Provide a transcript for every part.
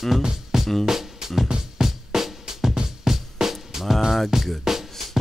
Mm, mm, mm. My goodness.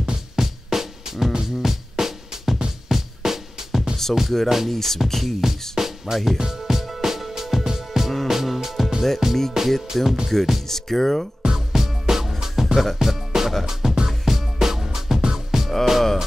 Mm-hmm. So good, I need some keys right here. Mm-hmm. Let me get them goodies, girl. uh.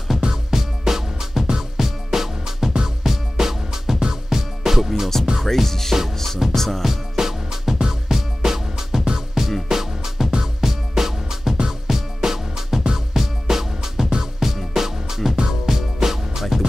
Put me on some crazy shit sometimes.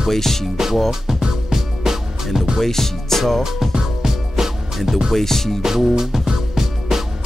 The way she walk, and the way she talk, and the way she move,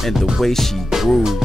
and the way she groove.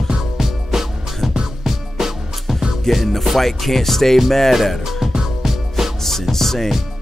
Getting the fight, can't stay mad at her. It's insane.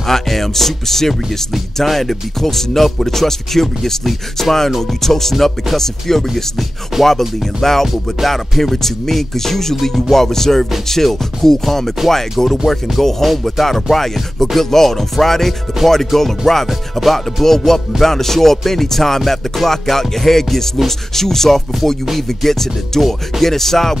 I am super seriously dying to be close enough with a trust for curiously spying on you, toasting up and cussing furiously, wobbly and loud, but without appearing to mean. Cause usually you are reserved and chill, cool, calm, and quiet. Go to work and go home without a riot. But good lord, on Friday, the party girl arriving, about to blow up and bound to show up anytime after clock out. Your hair gets loose, shoes off before you even get to the door. Get inside,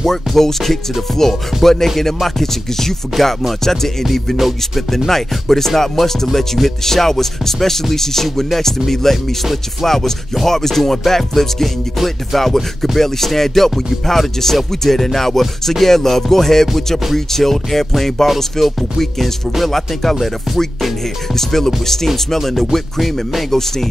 work clothes, kick to the floor. Butt naked in my kitchen cause you forgot lunch. I didn't even know you spent the night, but it's not much to let you hit the showers, especially since you were next to me, letting me slit your flowers. Your heart was doing backflips, getting your clit devoured. Could barely stand up when you powdered yourself. We did an hour, so yeah, love, go ahead with your pre-chilled airplane bottles filled for weekends. For real, I think I let a freak in here. Just fill it with steam, smelling the whipped cream and mango steam.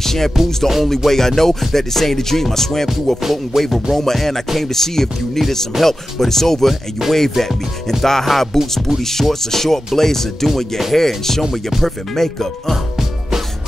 Shampoo's the only way I know that this ain't a dream. I swam through a floating wave aroma, and I came to see if you needed some help. But it's over, and you wave at me in thigh-high boots, booty shorts, a short blazer, doing your hair and show me your perfect makeup. Uh,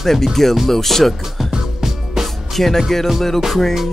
let me get a little sugar. Can I get a little cream?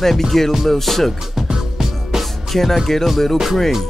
Let me get a little sugar. Can I get a little cream?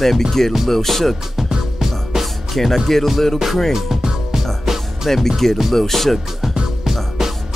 Let me get a little sugar. Can I get a little cream? Let me get a little sugar.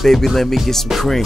Baby, let me get some cream.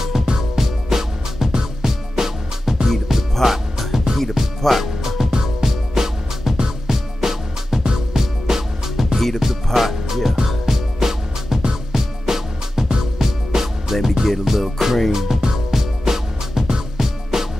Heat up the pot. Heat up the pot.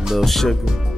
Little sugar.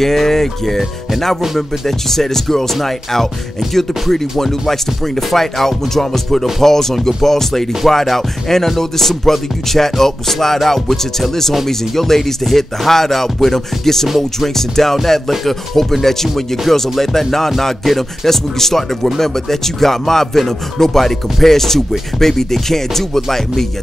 Yeah, yeah. And I remember that you said it's girls' night out, and you're the pretty one who likes to bring the fight out when dramas put a pause on your boss lady ride out. And I know there's some brother you chat up will slide out with you, tell his homies and your ladies to hit the hideout with him. Get some more drinks and down that liquor, hoping that you and your girls will let that nah nah get him. That's when you start to remember that you got my venom. Nobody compares to it, baby. They can't do it like me. You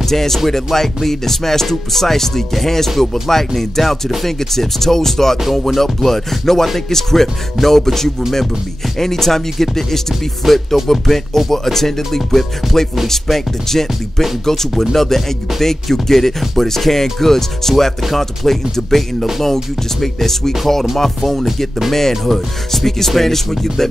dance with it lightly, then smash through precisely. Your hands filled with lightning down to the fingertips, toes start throwing up blood. No, I think it's grip. No, but you remember me. Anytime you get the itch to be flipped over, bent over, or tenderly whipped, playfully spanked, or gently bitten, go to another, and you think you'll get it, but it's canned goods. So after contemplating, debating alone, you just make that sweet call to my phone to get the manhood. Speaking Spanish when you let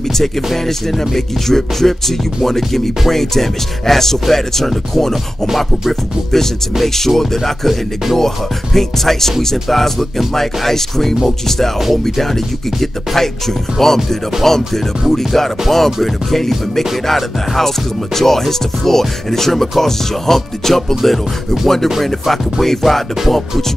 me take advantage, then I make you drip, drip till you wanna give me brain damage. Ass so fat to turn the corner on my peripheral vision to make sure that I couldn't ignore her. Pink tight squeezing thighs looking like ice cream, mochi style. Hold me down and you can get the pipe dream. Bummed it, a bummed it, a booty got a bomb rhythm. Can't even make it out of the house cause my jaw hits the floor and the tremor causes your hump to jump a little. Been wondering if I could wave ride the bump with you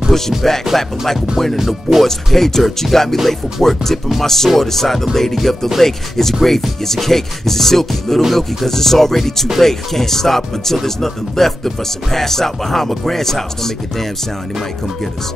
pushing back, clapping like I'm winning awards. Hey dirt, you got me late for work, dipping my sword inside the lady of the lake. Is it gravy? Is it cake? Is it silky? Little milky? Cause it's already too late. Can't stop until there's nothing left of us and pass out behind my grand's house. Don't make a damn sound, they might come get us.